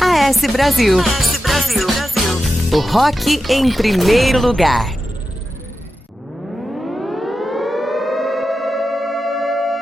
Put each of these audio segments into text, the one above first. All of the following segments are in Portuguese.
AS Brasil. AS Brasil. O rock em primeiro lugar.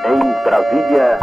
Em Brasília.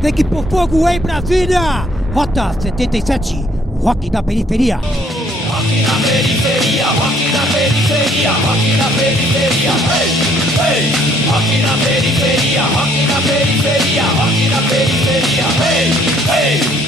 Tem que pôr fogo em Brasília! Rota 77, rock da periferia. Rock na periferia, rock na periferia, rock na periferia, hey, hey. Rock na periferia, rock na periferia, rock na periferia, hey, hey.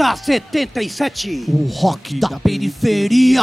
Rota 77. O rock da periferia.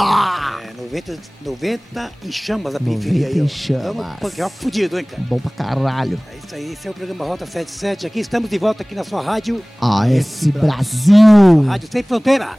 É, 90, 90 em chamas a periferia 90 aí, ó. em chamas. Tamo punk rock fudido, hein, cara? Bom pra caralho. É isso aí, esse é o programa Rota 77. Aqui estamos de volta aqui na sua rádio, AS Brasil. Rádio Sem Fronteiras.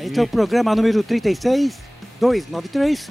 É, Esse é o programa número 36, 293,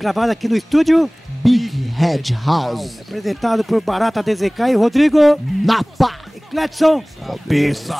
gravado aqui no estúdio, Big Head House. apresentado por Barata DZK e Rodrigo Napa. Cletson. Cabeça.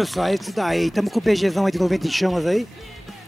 Isso, é esse daí. Estamos com o BGzão aí de 90 em chamas aí.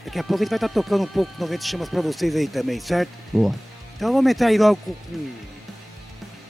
Daqui a pouco a gente vai estar tocando um pouco de 90 em chamas pra vocês aí também, certo? Boa. Então vamos entrar aí logo com,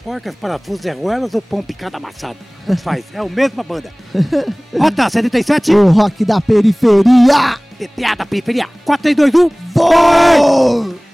porcas, parafusos e arruelas ou pão picado amassado. Faz, é a mesma banda. Rota 77, O rock da periferia. PPA da periferia. 4, 3, 2, 1. Foi!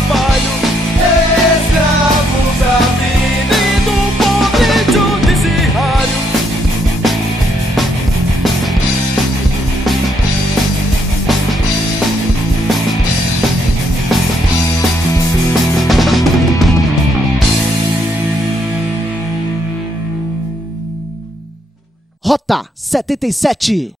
77.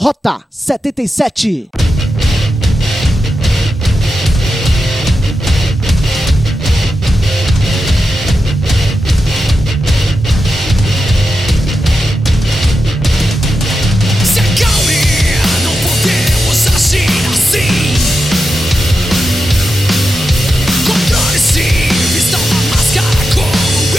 Rota 77.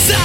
mesa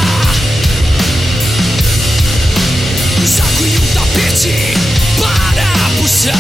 Saco e um tapete para puxar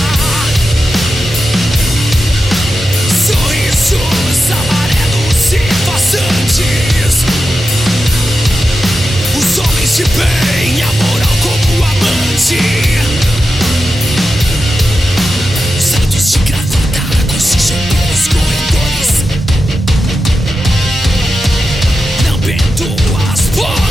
Sorrisos amarelos e passantes. Os homens de bem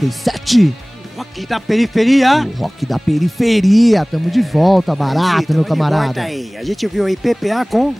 77. Rock da periferia. O rock da periferia. Tamo de volta, barato, meu camarada. aí. A gente viu aí PPA com.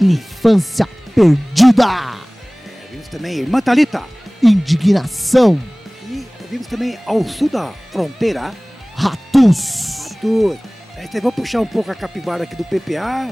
Infância perdida. é, vimos também Irmã Thalita. Indignação. E vimos também Ao Sul da Fronteira. Ratus. Tudo. Aí vocês vão puxar um pouco a capivara aqui do PPA.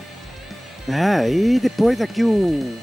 Né? E depois aqui o.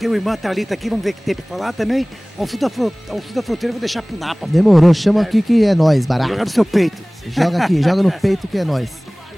Tem o Irmã Thalita aqui, vamos ver o que tem pra falar também. Ao sul da, ao sul da fronteira eu vou deixar pro Napa. Demorou, chama aqui que é nós, barato. Jogar no seu peito. Joga aqui, joga no peito que é nós.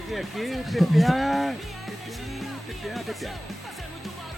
Deixa eu ver aqui, o PPA. PPA, PPA.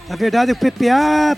Na verdade, o PPA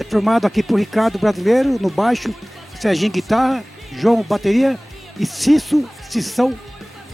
é formado aqui por Ricardo Brasileiro no baixo, Serginho guitarra, João bateria e Cisso Cissão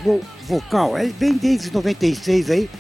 no vocal. É bem desde 96 aí,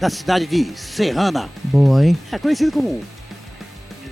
da cidade de Serrana. Boa, hein? É conhecido como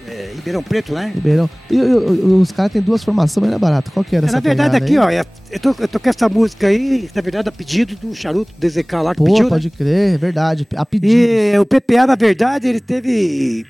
é, Ribeirão Preto, né? Ribeirão. E, os caras têm duas formações, mas não é barato. Qual que era É, essa na verdade, aqui, aí? ó, é- eu tô, eu tô com essa música aí, na verdade, a pedido do Charuto DZK lá que Pô, pediu. né? pode crer, é verdade. A pedido. E o PPA, na verdade, ele teve.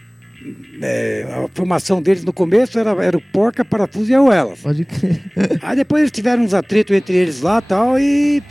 é, a formação deles no começo era, era o Porca, Parafuso e Auelas. Pode crer. Aí depois eles tiveram uns atritos entre eles lá e tal, e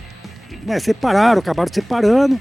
né, separaram, acabaram separando.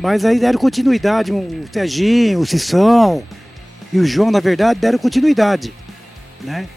Mas aí deram continuidade, o Serginho, o Cissão e o João, na verdade, deram continuidade. Né?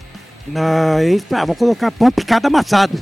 Na, eles, ah, vamos colocar pão picado amassado.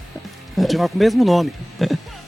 Continuar com o mesmo nome.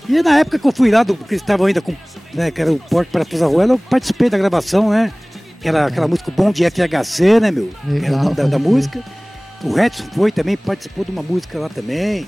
E na época que eu fui lá, do, que eles estavam ainda com, né, que era o Porco para Tuzaruela, eu participei da gravação, né? Que era aquela música Bom de FHC, né, meu? Legal, era o nome da, da música. O Redson foi também, participou de uma música lá também.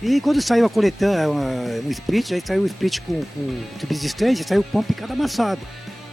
E quando saiu a coletânea, um split, aí saiu o split com, com subsistência, saiu o pão picado amassado.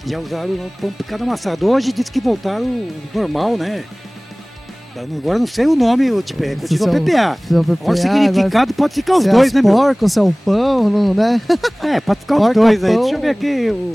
Já usaram o pão picado amassado. Hoje diz que voltaram o normal, né? Agora não sei o nome, tipo, é, continua são- PPA. são Agora PPA, o significado pode ficar os é dois, né, meu? porcos, se é o pão, não, né? É, pode ficar os Porca, dois aí. pão. Deixa eu ver aqui. O...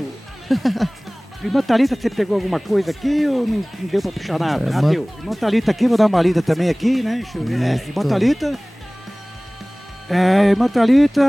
Irmã Thalita, você pegou alguma coisa aqui ou não, não deu pra puxar nada? Ah, Irmã- deu. Irmã Thalita aqui, vou dar uma lida também aqui, né? Deixa eu ver. É. Irmã Thalita. É, Irmã Thalita.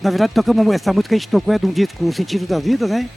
Na verdade, tocamos essa música que a gente tocou é de um disco O Sentido da Vida, né?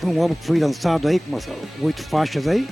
Foi um álbum que foi lançado aí com umas oito faixas aí.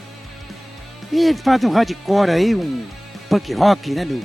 E eles fazem um hardcore aí, um punk rock, né, meu?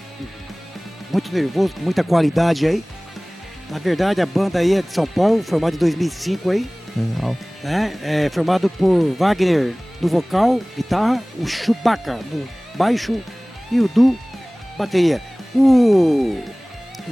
Muito nervoso, com muita qualidade aí. Na verdade, a banda aí é de São Paulo, formada em 2005 aí, Legal. né? É formado por Wagner no vocal, guitarra, o Chewbacca no baixo e o Du bateria. O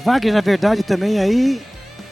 Wagner, na verdade, também aí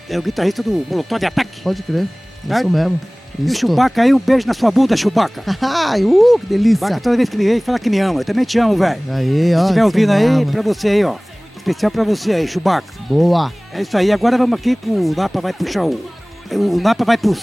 é o guitarrista do Molotov Ataque. Pode crer. Certo? Isso mesmo. E o. Chewbacca aí, um beijo na sua bunda, Chewbacca. Ai, uh, que delícia. Chewbacca toda vez que me vê, fala que me ama. Eu também te amo, velho. Aí, ó. Se estiver ouvindo aí, mesmo. pra você aí, ó. Especial pra você aí, Chewbacca. Boa. É isso aí. Agora vamos aqui com o Napa vai puxar o. O Napa vai pro,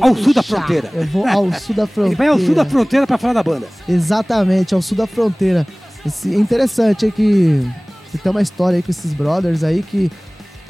ao sul da Puxar. fronteira. Eu vou ao sul da fronteira. Ele vai ao sul da fronteira pra falar da banda. Exatamente, ao sul da fronteira. Esse- é interessante aí que, que tem uma história aí com esses brothers aí que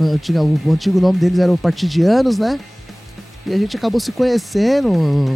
a antiga- o, o antigo nome deles era o Partidianos, né? E a gente acabou se conhecendo,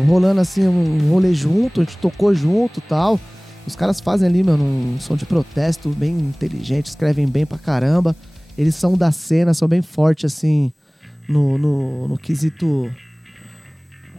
rolando assim um rolê junto, a gente tocou junto tal. Os caras fazem ali, mano, um som de protesto bem inteligente, escrevem bem pra caramba. Eles são da cena, são bem fortes, assim, no, no, no quesito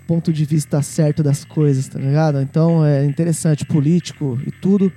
ponto de vista certo das coisas, tá ligado? Então é interessante, político e tudo.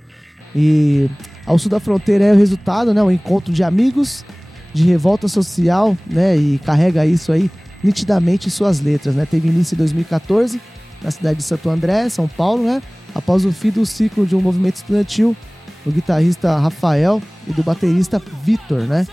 E ao sul da fronteira é o resultado, né? Um encontro de amigos, de revolta social, né? E carrega isso aí nitidamente suas letras, né? Teve início em 2014 na cidade de Santo André, São Paulo, né? Após o fim do ciclo de um movimento estudantil, do guitarrista Rafael e do baterista Vitor, né?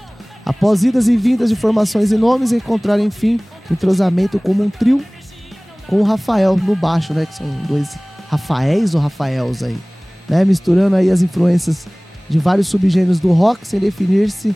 Após idas e vindas de formações e nomes, encontraram enfim o entrosamento como um trio com o Rafael no baixo, né? Que são dois Rafaéis ou Rafaels aí, né? Misturando aí as influências de vários subgêneros do rock sem definir-se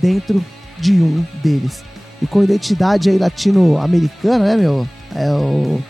dentro de um deles. E com identidade aí latino-americana, né, meu? É o,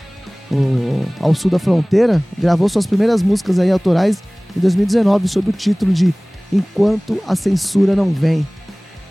o Ao Sul da Fronteira, gravou suas primeiras músicas aí autorais em 2019 sob o título de Enquanto a Censura Não Vem.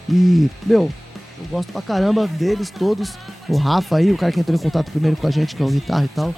E, meu, eu gosto pra caramba deles todos. O Rafa aí, o cara que entrou em contato primeiro com a gente, que é o guitarra e tal.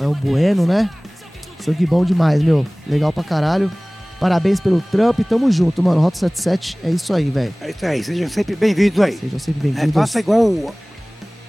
É o Bueno, né? Sangue bom demais, meu. Legal pra caralho. Parabéns pelo trampo e tamo junto, mano. Rota 77 é isso aí, velho. É isso aí. Sejam sempre bem-vindos aí. Sejam sempre bem-vindos. É, faça igual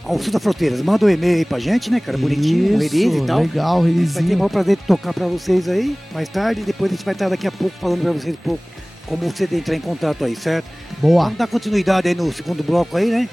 ao Sul da Fronteiras. Manda um e-mail aí pra gente, né, cara? Bonitinho, um release e tal. Legal, release. Vai ter o maior prazer de tocar pra vocês aí mais tarde. Depois a gente vai estar daqui a pouco falando pra vocês um pouco como você entrar em contato aí, certo? Boa. Vamos dar continuidade aí no segundo bloco aí, né?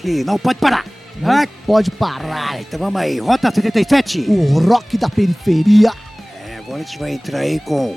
Que não pode parar. Não ah, pode parar. Ah, então vamos aí. Rota 77. O rock da periferia. É, agora a gente vai entrar aí com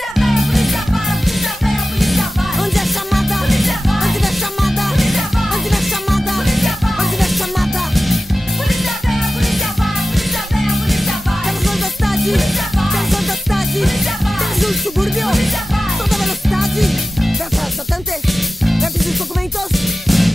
cidade, tens Anastasi, tens um subúrbio, toda velocidade, dança satante, antes dos documentos.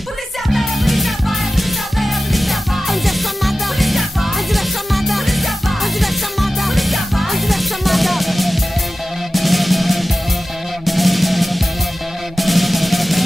Polícia vai, polícia vai, polícia vai, polícia vai. Onde é chamada? Polícia vai. Onde é chamada? Polícia vai. Onde é chamada? Polícia vai. Onde é chamada?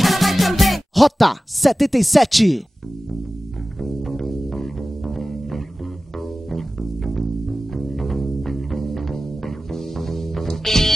Ela vai também. Rota 77. Okay.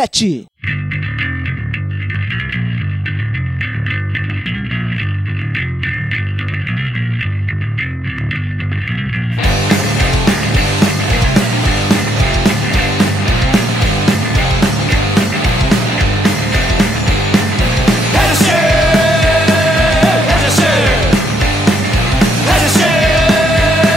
sete.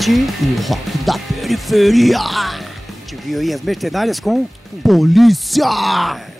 77. O rock da periferia. A gente viu aí as mercenárias com. Polícia.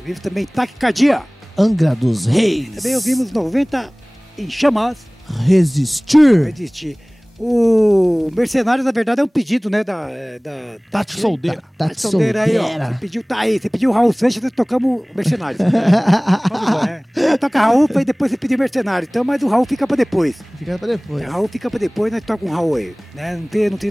Vimos também Taquicardia. Angra dos Reis. Também ouvimos 90 em chamas. Resistir. existir. O Mercenários, na verdade, é um pedido, né? Da. é, da Tati Soldeira. Tati Soldeira aí, ó. Você pediu, tá aí. Você pediu o Raul Seixas, nós tocamos Mercenários. é. Toca Raul, e depois você pediu Mercenário. Então, mas o Raul fica pra depois. Fica pra depois. O Raul fica pra depois, nós toca um Raul aí. Né? Não, tem, não tem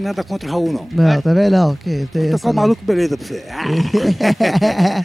nada contra o Raul, não. Não, tá vendo? Não, que tem essa Tocar o não. maluco, beleza pra você. Ah.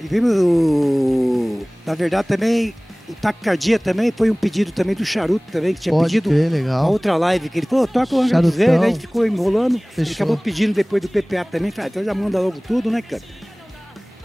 e vimos o. Na verdade, também. O Taquicardia também foi um pedido também do Charuto também, que tinha Pode pedido crer, uma legal. outra live que ele falou, toca o Angra. Reis, né? A gente ficou enrolando. Ele Fechou. acabou pedindo depois do PPA também. Falei, ah, então já manda logo tudo, né, cara?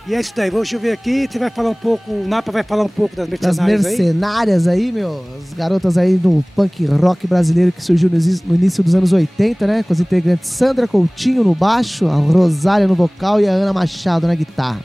E é isso daí. Deixa eu ver aqui. Você vai falar um pouco. O Napa vai falar um pouco das Das mercenárias aí. mercenárias aí, meu, as garotas aí do punk rock brasileiro que surgiu no, início dos anos 80, né? Com as integrantes Sandra Coutinho no baixo, a Rosália no vocal e a Ana Machado na guitarra.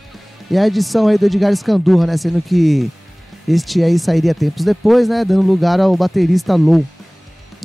E a edição aí do Edgar Escandurra, né? Sendo que este aí sairia tempos depois, né? Dando lugar ao baterista Low.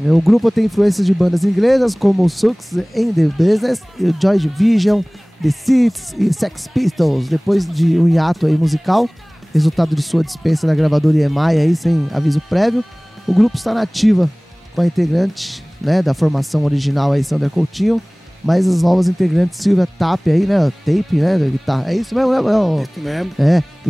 O grupo tem influências de bandas inglesas como Sucks and the Business, e Joy Division, The Seeds e Sex Pistols. Depois de um hiato aí musical, resultado de sua dispensa da gravadora EMI aí sem aviso prévio, o grupo está na ativa com a integrante né, da formação original aí, Sandra Coutinho, mas as novas integrantes Silvia Tape aí, né? Tape, né? Da guitarra. É isso mesmo, né? Não, Isso mesmo. é, e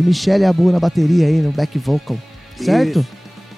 Michelle Abu na bateria aí, no back vocal. Certo? Isso.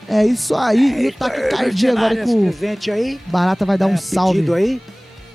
É isso aí. e o taquicardia agora com o presente aí. Barata vai dar um É, salve. pedido aí.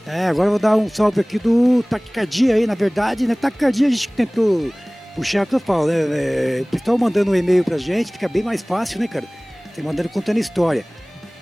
É, agora eu vou dar um salve aqui do Taquicardia aí, na verdade, né? Taquicardia a gente tentou puxar o que eu falo, né? É, o pessoal mandando um e-mail pra gente, fica bem mais fácil, né, cara? Você mandando contando história.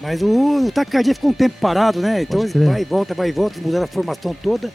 Mas o, o Taquicardia ficou um tempo parado, né? Então vai e volta, vai e volta, mudaram a formação toda.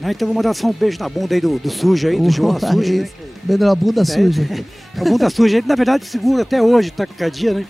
Né? Então vou mandar só um beijo na bunda aí do, do sujo aí, do João Ufa, Sujo, né? isso. Vendo a bunda suja. A bunda suja, ele na verdade segura até hoje o taquicardia, né?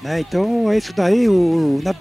Né, Então é isso daí. O, na-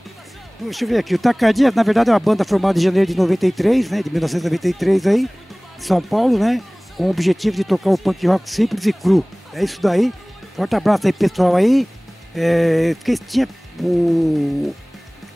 deixa eu ver aqui. O Taquicardia, na verdade, é uma banda formada em janeiro de 93, né? De 1993 aí, de São Paulo, né? Com o objetivo de tocar o punk rock simples e cru. É isso daí. Forte abraço aí, pessoal aí. É, porque tinha o,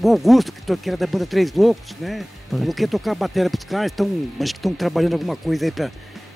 o Augusto, que, que era da banda Três Loucos, né? Falou que ia tocar a bateria pros caras, então acho que estão trabalhando alguma coisa aí pra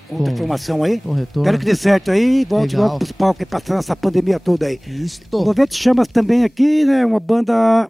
contra a formação aí. Espero que dê certo aí, volte Legal. logo pros palcos aí, passando essa pandemia toda aí. O Isto. 90 Chamas também aqui, né? Uma banda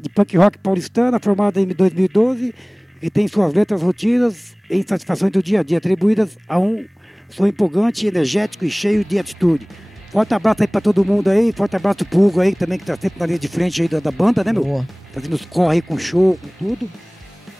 de punk rock paulistana, formada em 2012, que tem suas letras rotinas em satisfações do dia a dia, atribuídas a um som empolgante, energético e cheio de atitude. Forte abraço aí pra todo mundo aí, forte abraço pro Hugo aí também, que tá sempre na linha de frente aí da, da banda, né, meu? Boa. Fazendo os corre aí com show, com tudo.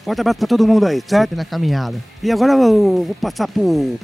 Forte abraço pra todo mundo aí, certo? Sempre na caminhada. E agora eu vou passar pro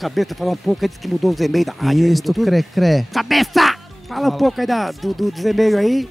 Cabeça falar um pouco, ele disse que mudou os e-mails da rádio. aí, tudo. cre-cre. Cabeça! Fala um pouco aí da, do, do, dos e-mails aí.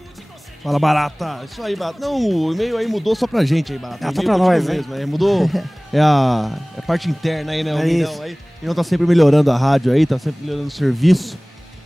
Fala, Barata. Isso aí, Barata. Não, o e-mail aí mudou só pra gente aí, Barata. Ah, só pra nós, né? mesmo. É, mudou. é, a, é a parte interna aí, né? O É Minão isso. aí. O Minão tá sempre melhorando a rádio aí, tá sempre melhorando o serviço.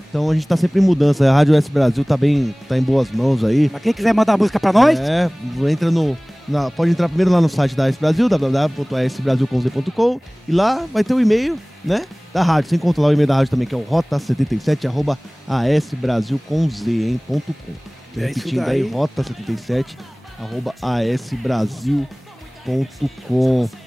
Então a gente tá sempre em mudança. A Rádio S Brasil tá bem, tá em boas mãos aí. Mas quem quiser mandar música pra nós, É, entra no. na- pode entrar primeiro lá no site da AS Brasil, www.asbrasilconz.com e lá vai ter o e-mail, né? Da rádio. Você encontra lá o e-mail da rádio também, que é o rota77 arroba asbrasilconz.com. É Repetindo aí, rota77 arroba asbrasil.com.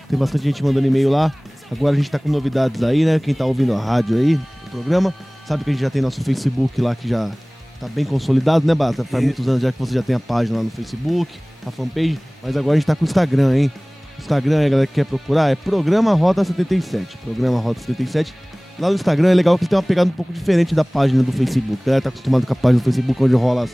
Tem bastante gente mandando e-mail lá. Agora a gente tá com novidades aí, né? Quem tá ouvindo a rádio aí, o programa, sabe que a gente já tem nosso Facebook lá que já tá bem consolidado, né, Bata? Faz Isso. muitos anos já que você já tem a página lá no Facebook, a fanpage, mas agora a gente tá com o Instagram, hein? Instagram, aí, a galera que quer procurar, é Programa Rota 77. Programa Rota 77. Lá no Instagram é legal que tem uma pegada um pouco diferente da página do Facebook. A galera tá acostumado com a página do Facebook, onde rola as,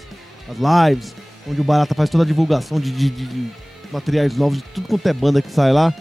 as lives, onde o Barata faz toda a divulgação de, de- de- materiais novos, de tudo quanto é banda que sai lá.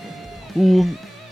O,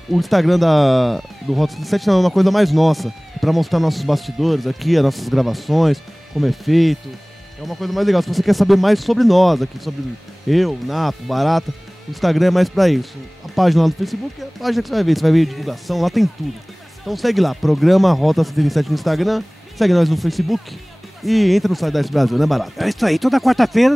o Instagram da, do Rota 77 não é uma coisa mais nossa. É pra mostrar nossos bastidores aqui, as nossas gravações, como é feito. É uma coisa mais legal. Se você quer saber mais sobre nós aqui, sobre eu, Napo, Barata, o Instagram é mais pra isso. A página lá no Facebook é a página que você vai ver. Você vai ver divulgação, lá tem tudo. Então segue lá, programa Rota 77 no Instagram, segue nós no Facebook, E entra no site da S Brasil, né, barato? É isso aí, toda quarta-feira,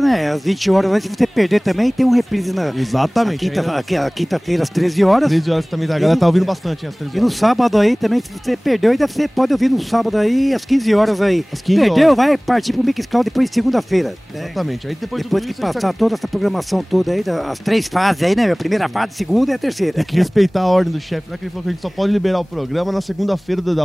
né? Às 20 horas, se você perder também, tem um reprise na Exatamente. a quinta- Ainda- aqui- a quinta-feira às 13 horas. 13 horas também, tá? a galera tá ouvindo bastante, hein, às 13 E no horas. sábado aí também, se você perdeu, ainda você pode ouvir no sábado aí, às 15 horas aí. Às 15 perdeu, horas. vai partir pro Mixcloud depois de segunda-feira. né? Exatamente. Aí depois, de Depois que isso, passar toda essa programação toda aí, as três fases aí, né? A primeira fase, a segunda e a terceira. Tem que respeitar a ordem do chefe, né? Que ele falou que a gente só pode liberar o programa na segunda-feira da,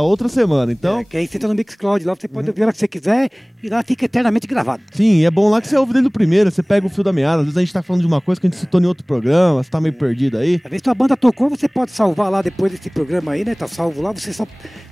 outra semana. Então, É, que aí você tá no Mixcloud lá, você pode ouvir a hora que você quiser e lá fica eternamente gravado. sim, é bom lá que você ouve desde o primeiro, você pega o fio da meada. Às vezes a gente tá falando de uma coisa que a gente citou em outro programa, você tá meio perdido aí. Às vezes sua banda tocou, você pode salvar lá depois desse programa aí, né? Tá salvo lá, você só.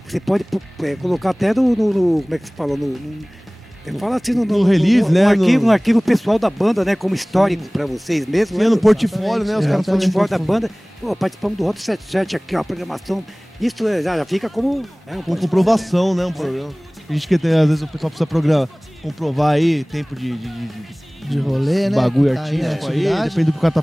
Você pode é, colocar até no, no- no- Como é que se fala? No. no fala assim no, No release, né, No arquivo, no- no arquivo pessoal da banda, né? Como histórico pra vocês mesmos. Sim, né? no portfólio, né? Os É, caras no portfólio da banda. Pô, participamos do Rota 77 aqui, ó, a programação. Isso é, já, já fica como. né, um com comprovação, né? Um programa. A gente que tem, às vezes o pessoal precisa programa, comprovar aí tempo de, de, de- de- De rolê, né? bagulho Tá aí, artístico aí, atividade. depende do que o cara tá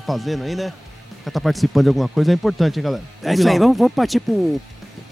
fazendo aí, né? O cara tá participando de alguma coisa, é importante, hein, galera? É isso aí, vamos, vamos partir pro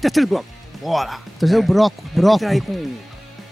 terceiro bloco. Bora! Trazer o broco, broco. Aí com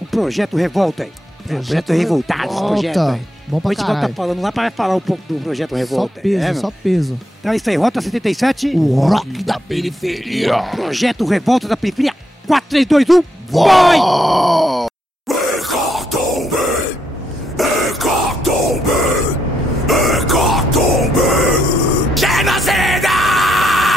um projeto Revolta aí. Projeto projeto Volta. aí. Bom pra a gente volta caralho. falando lá para falar um pouco do projeto Só Revolta. peso, é, só peso. Então é isso aí, Rota 77. O rock da periferia. Projeto Revolta da Periferia. 4, 3, 2, 1. Vai!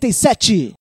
77.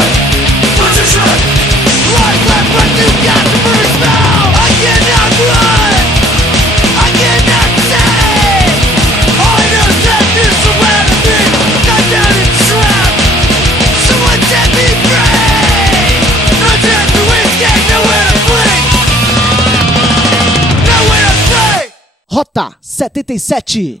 Rota 77.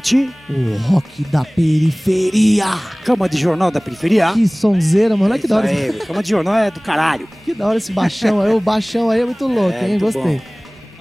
77, O rock da periferia. Cama de Jornal da Periferia. Que sonzeira, mano. Olha que da hora. Aí, Cama de Jornal é do caralho. Que da hora esse baixão aí. O baixão aí é muito louco, É, hein? muito Gostei. bom.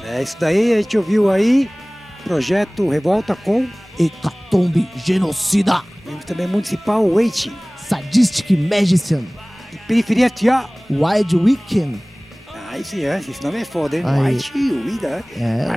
É, isso daí a gente ouviu aí, projeto Revolta com Hecatombe Genocida. e também Municipal Waiting. Sadistic Magician. E Periferia Tia. Wild Weekend. Ah, esse, é, esse nome é foda, hein? Aí. White Wida. É.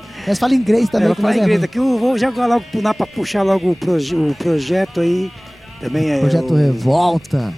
É, Mas fala inglês também. é inglês ruim. aqui, eu vou jogar logo pro- pra puxar logo o, proje- o projeto aí. Também é Projeto o, Revolta.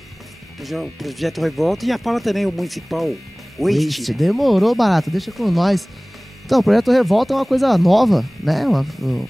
proje- Projeto Revolta e já fala também o Municipal Waste. Waste. Demorou, barato. Deixa com nós. Então, o Projeto Revolta é uma coisa nova, né? Uma- um,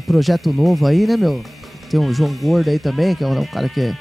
projeto novo aí, né, meu? Tem o João Gordo aí também, que é um, um cara que é...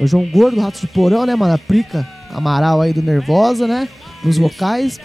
O João Gordo, Ratos de Porão, né, mano? A Prica Amaral aí do Nervosa, né? Nos vocais.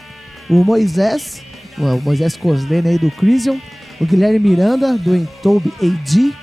O Moisés, o Moisés Coslene aí do Crisium. O Guilherme Miranda, do Entobe AD,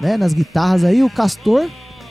né? Nas guitarras aí. O Castor,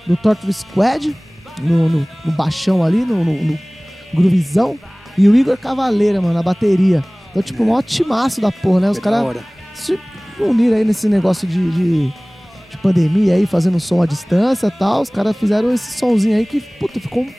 do Torture Squad, no, no, no baixão ali, no, no, no groovizão. E o Igor Cavaleira, mano, na bateria. Então, tipo, um timaço da porra, né? Os Da caras se uniram aí nesse negócio de, de, de pandemia aí, fazendo som à distância e tal. Os caras fizeram esse somzinho aí que, puta, ficou um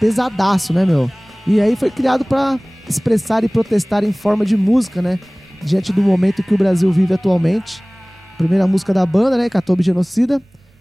pesadaço, né, meu? E aí foi criado pra expressar e protestar em forma de música, né? Diante do momento que o Brasil vive atualmente. Primeira música da banda, né? Catobe Genocida.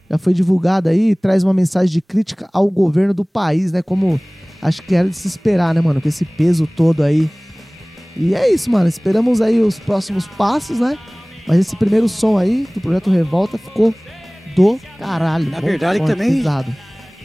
Já foi divulgada aí e traz uma mensagem de crítica ao governo do país, né? Como acho que era de se esperar, né, mano? Com esse peso todo aí. E é isso, mano. Esperamos aí os próximos passos, né? Mas esse primeiro som aí do Projeto Revolta ficou do caralho. Na verdade que também- pesado.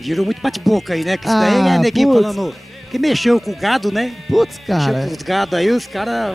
Gerou muito bate-boca aí, né? Que isso Ah, daí é neguinho putz. falando. Que mexeu com o gado, né? Putz, Mexeu cara. com os gados aí, os caras.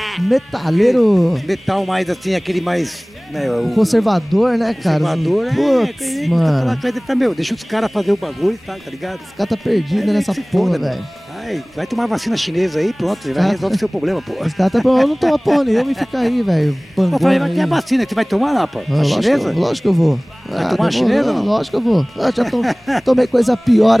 Metaleiro Metal mais assim, aquele mais. Né, o conservador, né, cara? conservador, é, Putz, que mano. coisa pra, meu, deixa os caras fazer o bagulho, tá, tá ligado? Esse cara tá perdido Aí nessa porra, velho. Vai, vai tomar vacina chinesa aí, pronto, você vai Cara. resolver seu problema, pô. Esse cara tá falando, não toma porra nenhuma e fica aí, velho. Eu falei, que é a vacina você vai tomar lá, pô? Ah, A lógico, chinesa? lógico que eu vou. Vai Ah, tomar a chinesa, não? Lógico que eu vou. Ah, já tom- tomei coisa pior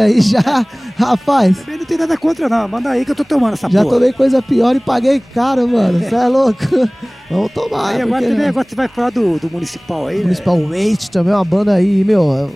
aí já, rapaz. Também não tem nada contra, não. Manda aí que eu tô tomando essa Já porra. tomei coisa pior e paguei caro, mano. Você é louco? Vamos tomar. Aí agora porque, também, né? agora você vai falar do, do municipal aí, né? Municipal Waste também é uma banda aí, meu,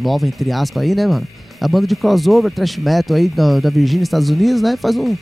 nova entre aspas aí, né, mano? A banda de crossover, thrash metal aí da, da Virgínia, Estados Unidos, né? Faz um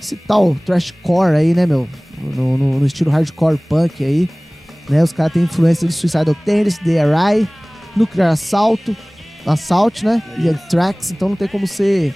esse tal thrashcore aí, né, meu? No, no- no estilo hardcore punk aí, né? Os caras têm influência de Suicidal Tendency, DRI, Nuclear Assault, Assault, né? E Anthrax, então não tem como ser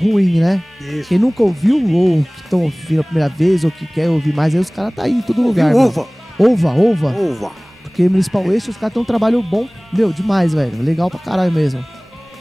ruim, né? Isso. Quem nunca ouviu, ou que estão ouvindo a primeira vez, ou que quer ouvir mais, aí os caras tá aí em todo lugar. Ova? Ova, ova. Ova. Porque Municipal Waste, os caras têm um trabalho bom, meu, demais, velho. Legal pra caralho mesmo.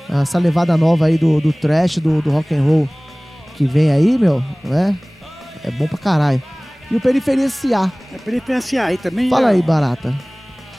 Essa levada nova aí do, do trash, do, do rock and roll que vem aí, meu, né? É bom pra caralho. E o Periferia SA. É periferenciar aí também. Fala é, aí, Barata.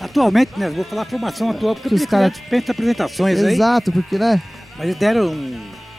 Atualmente, né? Vou falar a formação atual, porque Que os os cara- caras pensam apresentações aí. Exato, porque, né? Mas eles deram.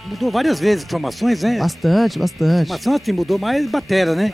Mudou várias vezes formações, né? Bastante, bastante. Formação assim, mudou mais batera, né?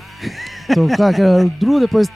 Trocar, que era o Drew, depois.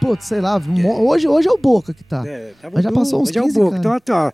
Putz, sei lá. mo- Hoje, hoje é o Boca que tá. É, tava Mas já passou uns já é 15, pouco. cara. Então, ó,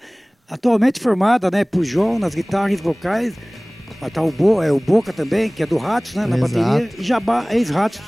atualmente formada, né, por João nas guitarras vocais. Tá o, Bo, é, o Boca também, que é do Ratos, né, na Exato. bateria. E Jabá, ex-Ratos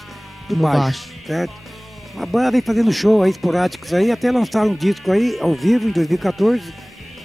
do No baixo, baixo. certo? A banda vem fazendo show aí esporádicos aí, até lançaram um disco aí, ao vivo, em 2014.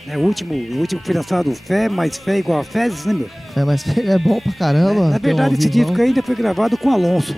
Né, o, último, o último foi lançado, Fé, mais Fé igual a Fezes, né, meu? É, mas é bom pra caramba. na ter um verdade, esse disco ainda foi gravado com Alonso.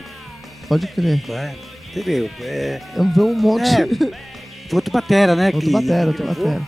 Pode crer. É, você viu? É, Eu vi um monte. é, outro batera, né? outro que- batera, outro batera.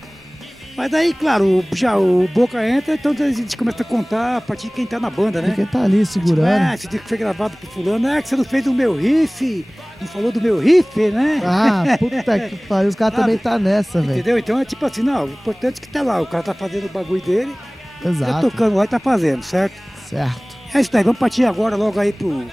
Mas aí, claro, o- já o Boca entra, então a gente começa a contar a partir de quem tá na banda, né? Quem tá ali segurando. Ah, esse disco foi gravado por fulano, ah, que você não fez o meu riff, não falou do meu riff, né? Ah, puta que pariu. Os caras também tá nessa, velho. Entendeu? Então é tipo assim, não, o importante é que tá lá, o cara tá fazendo o bagulho dele, tá Exato. tocando lá e tá fazendo, certo? Certo. É isso daí, vamos partir agora logo aí pro,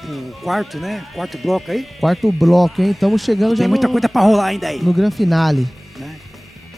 pro quarto, né? Quarto bloco aí. Quarto bloco, hein? Estamos chegando já Tem muita no, coisa pra rolar ainda aí. no gran finale. Né?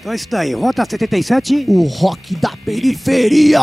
Então é isso daí, Rota 77, O rock da periferia.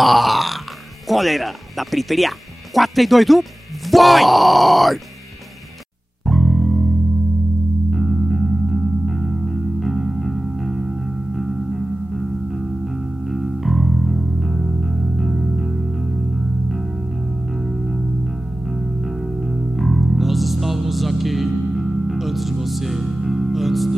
Cólera da Periferia. 4, 3, 2, 1, Vai! Nós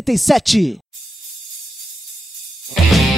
77.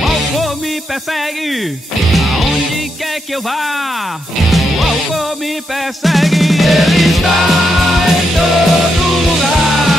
O álcool me persegue, aonde quer que eu vá. O álcool me persegue, ele está em todo lugar.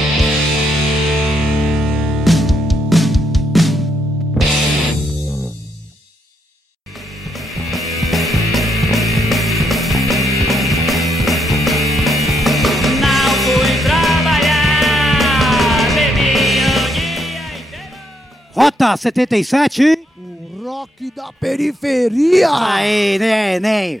77. O rock da periferia. Aí, né, né?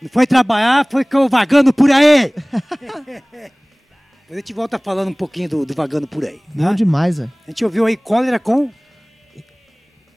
Não foi trabalhar, foi vagando por aí. A gente volta falando um pouquinho do, do vagando por aí. né? Bom demais, velho. A gente ouviu aí cólera com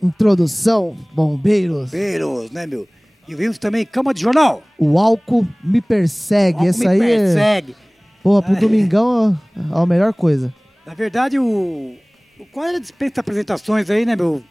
Introdução, bombeiros. Beiros, né, meu? E ouvimos também cama de jornal. O álcool me persegue. Álcool Essa me aí é. persegue. Porra, pro Ah, é. domingão é a melhor coisa. Na verdade, o, o cólera dispensa apresentações aí, né, meu?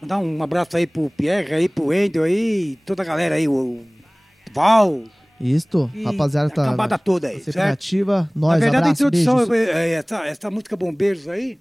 Mandar um abraço aí pro Pierre, aí, pro Wendel aí, toda a galera aí, o, o Val. Isto, e rapaziada, tá. cambada toda aí, sempre certo? ativa. Na Nós, verdade, abraço, a introdução, é, é, essa, essa música Bombeiros aí,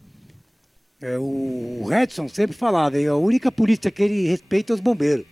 é, o Redson sempre falava, a única polícia que ele respeita é os bombeiros,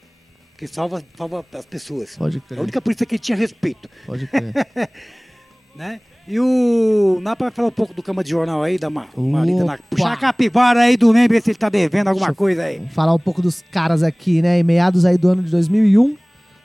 que salva, salva as pessoas. Pode crer. a única polícia que ele tinha respeito, Pode crer. né? E o Napa vai falar um pouco do cama de jornal aí, dar uma, uma lida na... Puxar a capivara aí do membro, ver se ele tá devendo alguma coisa aí. Vamos falar um pouco dos caras aqui, né? Em meados aí do ano de 2001,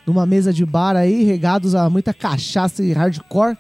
numa mesa de bar aí, regados a muita cachaça e hardcore,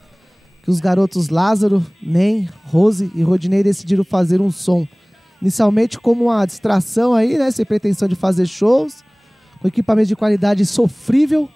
que os garotos Lázaro, Nem, Rose e Rodinei decidiram fazer um som. Inicialmente como uma distração aí, né? Sem pretensão de fazer shows, com equipamento de qualidade sofrível,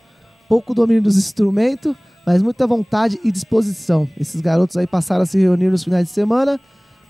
pouco domínio dos instrumentos, mas muita vontade e disposição. Esses garotos aí passaram a se reunir nos finais de semana,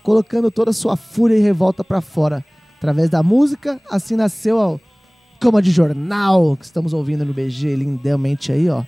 colocando toda a sua fúria e revolta pra fora. Através da música, assim nasceu ó, Cama de Jornal, que estamos ouvindo no BG lindamente aí, ó.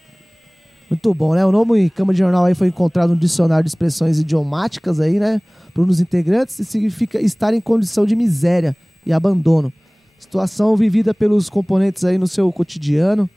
Muito bom, né? O nome Cama de Jornal aí foi encontrado no dicionário de expressões idiomáticas aí, né? Um dos integrantes e significa estar em condição de miséria e abandono. Situação vivida pelos componentes aí no seu cotidiano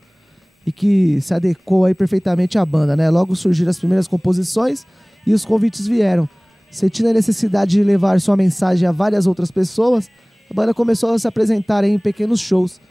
e que se adequou aí perfeitamente à banda, né? Logo surgiram as primeiras composições e os convites vieram. Sentindo a necessidade de levar sua mensagem a várias outras pessoas, a banda começou a se apresentar em pequenos shows.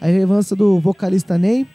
A relevância do vocalista Ney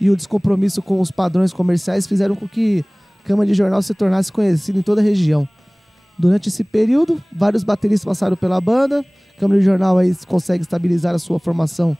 e o descompromisso com os padrões comerciais fizeram com que Cama de Jornal se tornasse conhecido em toda a região. Durante esse período, vários bateristas passaram pela banda. Câmara de Jornal aí consegue estabilizar a sua formação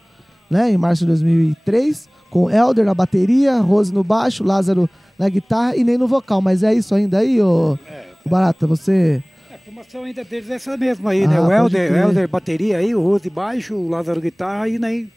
né, em março de 2003, com Elder na bateria, Rose no baixo, Lázaro na guitarra e nem no vocal. Mas é isso ainda aí, ô Barata? Você. A formação ainda deles é essa mesma aí, né? Ah, O pode Helder, crer. Helder bateria aí, o Rose baixo, o Lázaro guitarra e nem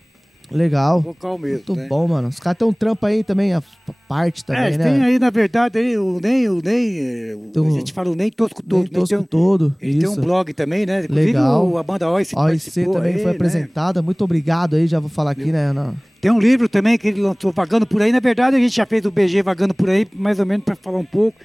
Legal. vocal mesmo. Muito né? bom, mano. Os caras têm um trampo aí também, a parte É, também, eles né? tem aí, na verdade, aí, o Nem, o Nem, o- Tem a gente fala o Nem Tosco Nem Todo. né? tosco tem um- todo. Ele tem isso. um blog também, né? Inclusive Legal. o- a banda OIC OIC também aí, foi né? apresentada. Muito obrigado aí, já vou falar aqui, né, Ana? Tem um livro também que ele lançou, Vagando Por Aí. Na verdade, a gente já fez o BG Vagando Por Aí, mais ou menos para falar um pouco.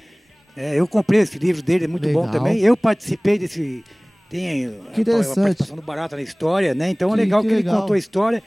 É, eu comprei esse livro dele, é muito bom Legal. também. Eu participei desse... Tem a- Que a, interessante. participação do Barata na história, né? Então é Que- legal que que, ele legal. contou a história.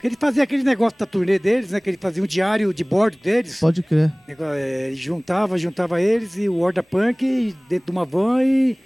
Que ele fazia aquele negócio da turnê deles, né? Que ele fazia um diário de bordo deles. Pode crer. É, juntava, juntava eles e o Horda Punk dentro de uma van e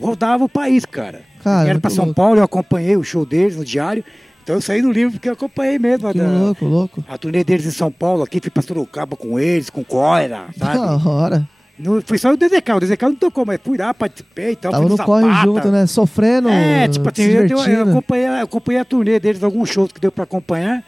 rodava o país, cara. Cara, Era muito São louco. Paulo, eu acompanhei o show deles no diário. Então eu saí do livro porque eu acompanhei mesmo. a Que da- louco, louco. A turnê deles em São Paulo, aqui fui pra Sorocaba com eles, com Coira, sabe? Da hora. Não, foi só o DZK, o DZK não tocou, mas fui lá, participei e tal. Tava no corre Zapata. junto, né? Sofrendo, É, tipo assim, eu, eu- acompanhei, eu acompanhei a turnê deles, alguns shows que deu pra acompanhar.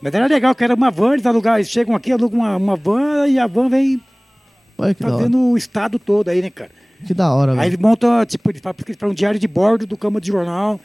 Mas era legal, que era uma van, eles alugam, eles chegam aqui, alugam uma, uma van e a van vem Olha fazendo o estado todo aí, né, cara? Que da hora, Aí velho. eles montam, tipo, eles fazem para um diário de bordo do cama de jornal.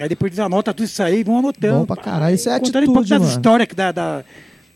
Aí depois eles anotam tudo isso aí vão anotando. Bom pra caralho. Isso é Contando um pouco atitude, das mano. histórias que dá, da,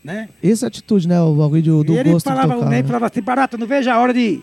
né? Essa é a atitude, né? O bagulho do, do e ele gosto falava, tocar. né? falava assim, barata, não vejo a hora de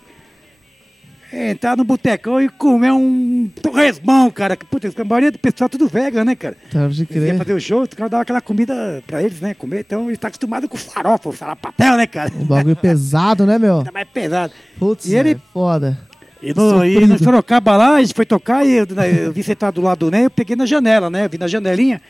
entrar no botecão e comer um torresmão, cara. Que, puta, a maioria do pessoal é tudo vegan, né, cara? Tá, de Eles crer. fazer o show, os caras davam aquela comida pra eles, né, comer. Então eles estão acostumados com farofa, o papel, né, cara? Um bagulho pesado, né, meu? Tá mais pesado. Putz, E ele- é foda. E no, e no Sorocaba lá, a gente foi tocar e eu, né, eu vi sentado do lado do Ney, eu peguei na janela, né? Eu vi na janelinha.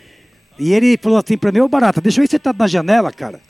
E ele falou assim pra mim, ô Barata, deixa eu ir sentado na janela, cara.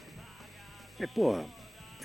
Eu falei, porra,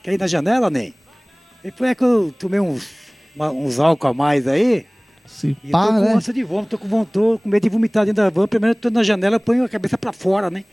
quer ir na janela, Ney? Ele falou, é que eu tomei uns, uma- uns álcool a mais aí. Se E eu pá, tô com né? ânsia de vômito, tô com vontade, tô com medo de vomitar dentro da van. Primeiro eu tô na janela, eu ponho a cabeça pra fora, né?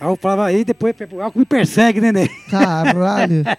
Aí eu falava, aí depois o álcool me persegue, né, Ney? Caralho.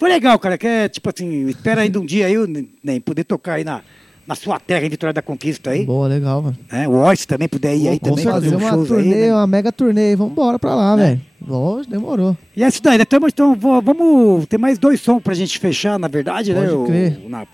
Foi legal, cara, que é tipo assim, espera ainda um dia aí, nem poder tocar aí na, na sua terra, em Vitória da Conquista aí. Boa, legal, mano. Né? O Oz também puder ir aí Vamos também, fazer fazer um uma turnê, aí. né? uma mega turnê aí. Vambora pra lá, velho. Lógico, demorou. E é isso daí, né? Tamo- então vamos ter mais dois sons pra gente fechar, na verdade, né? Pode o- crer. o Napa?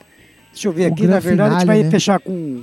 Deixa eu ver O aqui, na verdade, a gente finale, vai né? fechar com,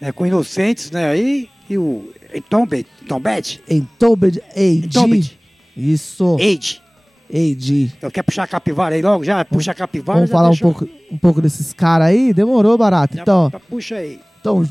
né, com Inocentes, né? Aí, e o Entombed, Entombed, Entombed AG. Entombed, Isso. Age. AG. Então quer puxar a capivara aí logo? Já puxa a capivara. Vamos falar um pouco, um pouco desses caras aí? Demorou, barato. já Então, Puxa aí. Então,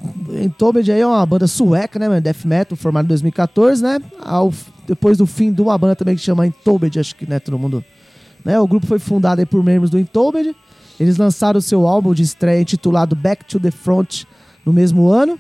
Entombed aí é uma banda sueca, né, mano? Death Metal, formada em 2014, né? Ao, depois do fim de uma banda também que chama Entombed, acho que, né, todo mundo... Né? O grupo foi fundado aí por membros do Entombed. Eles lançaram o seu álbum de estreia intitulado Back to the Front no mesmo ano.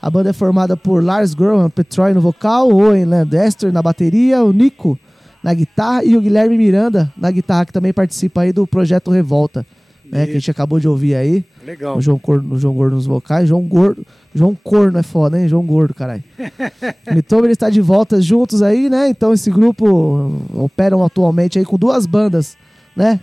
A banda é formada por Lars Grohan, Petroy no vocal, Owen Landester na bateria, o Nico na guitarra e o Guilherme Miranda na guitarra, que também participa aí do projeto Revolta, né? Que a gente acabou de ouvir aí. Legal. O João, Corno, o João Gordo nos vocais. João Gordo. João Corno é foda, hein? João Gordo, caralho. Mitober está de volta juntos aí, né? Então esse grupo operam atualmente aí com duas bandas, né?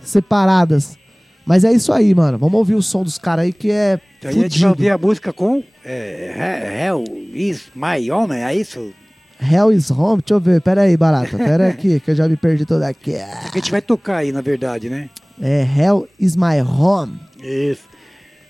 Separadas. Mas é isso aí, mano. Vamos ouvir o som dos caras aí que é. Então, a gente vai ouvir a música com é, Hell is My Homem, é isso? Hell is Home. Deixa eu ver. Pera aí, barata. Pera aqui, que eu já me perdi toda aqui. Que a gente vai tocar aí, na verdade, né? É Hell is My Home. Isso.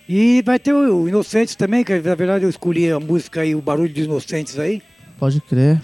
E vai ter o, Inocentes também, que na verdade eu escolhi a música aí, o barulho dos Inocentes aí. Pode crer.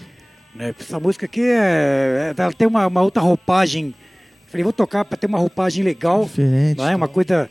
Né? Essa música aqui é, é- ela tem uma, uma outra roupagem. Falei, vou tocar para ter uma roupagem legal. Diferente. Não é uma coisa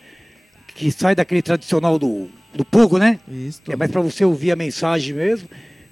que sai daquele tradicional do, do pogo, né? Isso. É mais para você ouvir a mensagem mesmo.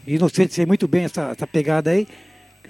E Inocentes sei muito bem essa, essa pegada aí.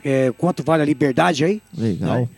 É, quanto vale a liberdade aí. Legal.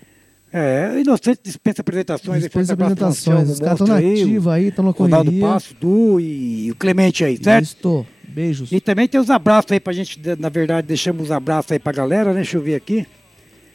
É, Inocente dispensa apresentações. aí, Dispensa apresentações. Os caras estão o nativos aí, estão na Ronaldo correria. Passo, Du e o Clemente aí, certo? Isto. Beijos. E também tem os abraços aí pra gente, na verdade, deixamos os abraços aí pra galera, né? Deixa eu ver aqui.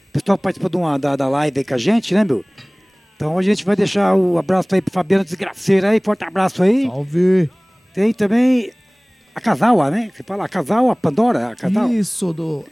O pessoal participou de uma, da, da live aí com a gente, né, meu? Então a gente vai deixar o abraço aí pro Fabiano Desgraceira aí, forte abraço aí. Salve. Tem também a Casawa, né? Você fala a Casawa, a Pandora, a Casawa, Isso, do.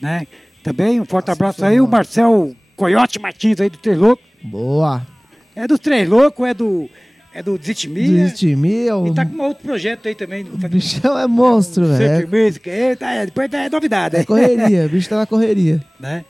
né? Também um forte Nossa abraço aí, o Marcel Coyote Martins aí do Três Loucos. Boa. É dos Três Loucos, é do, é do Desitmi, né? Desiste meu. E tá com um outro projeto aí também. O bichão é monstro, velho. Sempre Music, é, tá, é, depois é novidade, É, é né? correria, o bicho tá na correria. né?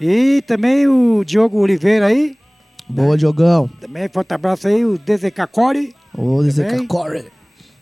E também o Diogo Oliveira aí, Boa, Diogão. também forte abraço aí, o DZK Core Ô, dizer Também.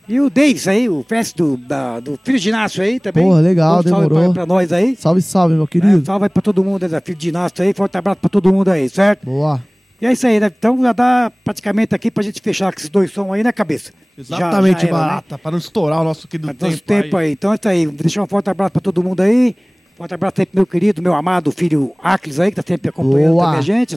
E o Davis aí, o fest do, da, do Filho de Inácio aí também. Porra, legal, Um salve demorou. Pra, pra nós aí. Salve, salve, meu Né? querido. Salve aí pra todo mundo aí Filho de Inácio aí, forte abraço pra todo mundo aí, certo? Boa. E é isso aí, né? Então já dá praticamente aqui pra gente fechar com esses dois sons aí na cabeça. Já- Exatamente, já era, né? barata. Para não estourar o nosso querido Mas Nosso tempo. tempo aí. Então é isso aí. Vou deixar um forte abraço pra todo mundo aí. Forte abraço aí pro meu querido, meu amado filho Acles aí, que tá sempre acompanhando Boa. também a gente.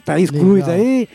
Thaís Legal. Cruz aí.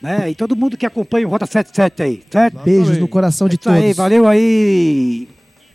Né? E todo mundo que acompanha o Rota 77 aí, certo? Beijos no coração de É isso aí, todos. valeu aí,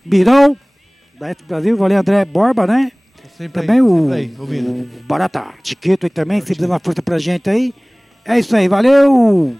Birão, da Expo Brasil, valeu André Borba, né? Sempre Também aí, o, aí, o Barata Tiqueto aí também, sempre dando uma força pra gente aí. É isso aí, valeu!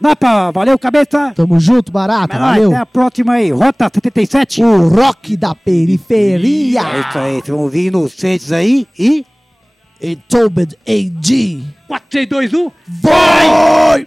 Napa, valeu, cabeça. Tamo junto, barata, nóis, valeu. Até a próxima aí, Rota 77. O rock da periferia. É isso aí, vocês vão ouvir Inocentes aí e... E Tobed AG. 4, 3, 2, 1... Vai!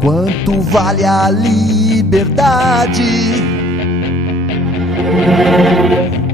Quanto vale a liberdade?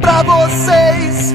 Pra vocês,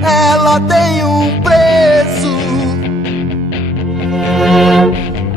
ela tem um preço.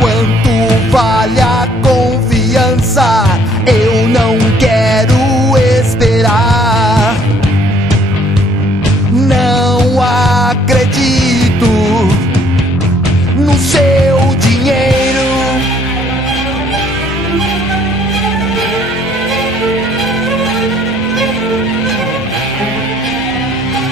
Quanto vale a confiança? Eu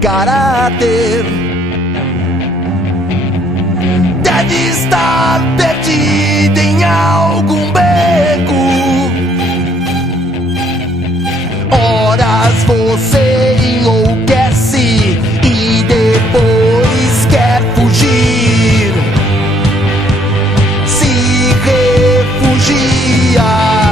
caráter? Deve estar perdido em algum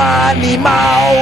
animal.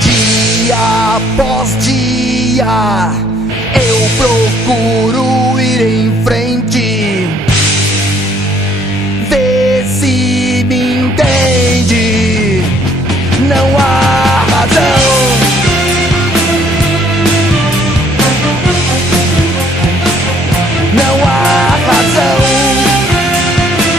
Dia após dia, eu procuro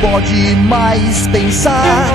pode mais pensar.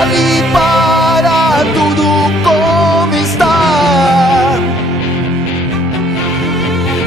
Olhe para tudo como está.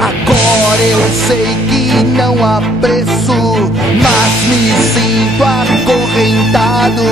Agora eu sei que não há preço, mas me sinto acorrentado.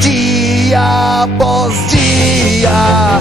Dia após dia,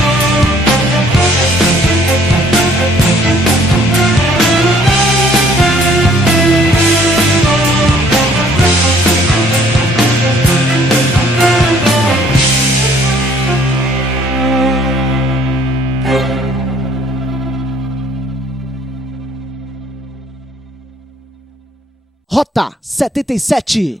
77.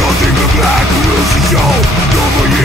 nothing but black rules Don't believe.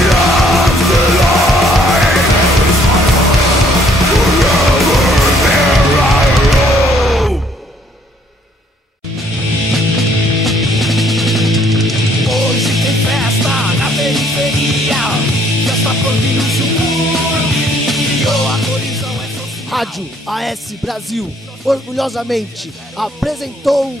Orgulhosamente apresentou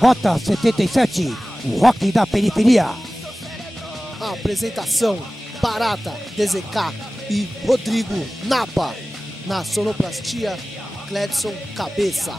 Rota 77, o rock da periferia. a apresentação Barata, DZK e Rodrigo Napa. Na sonoplastia, Cledson Cabeça.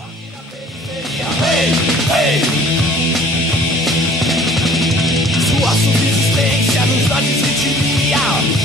Sua subsistência nos dá desritmia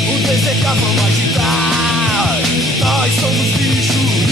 O DZK vamos agitar Nós somos bicho,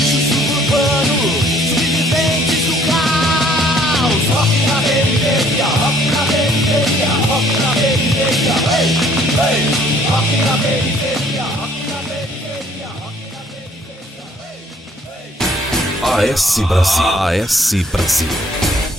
AS Brasil. AS Brasil.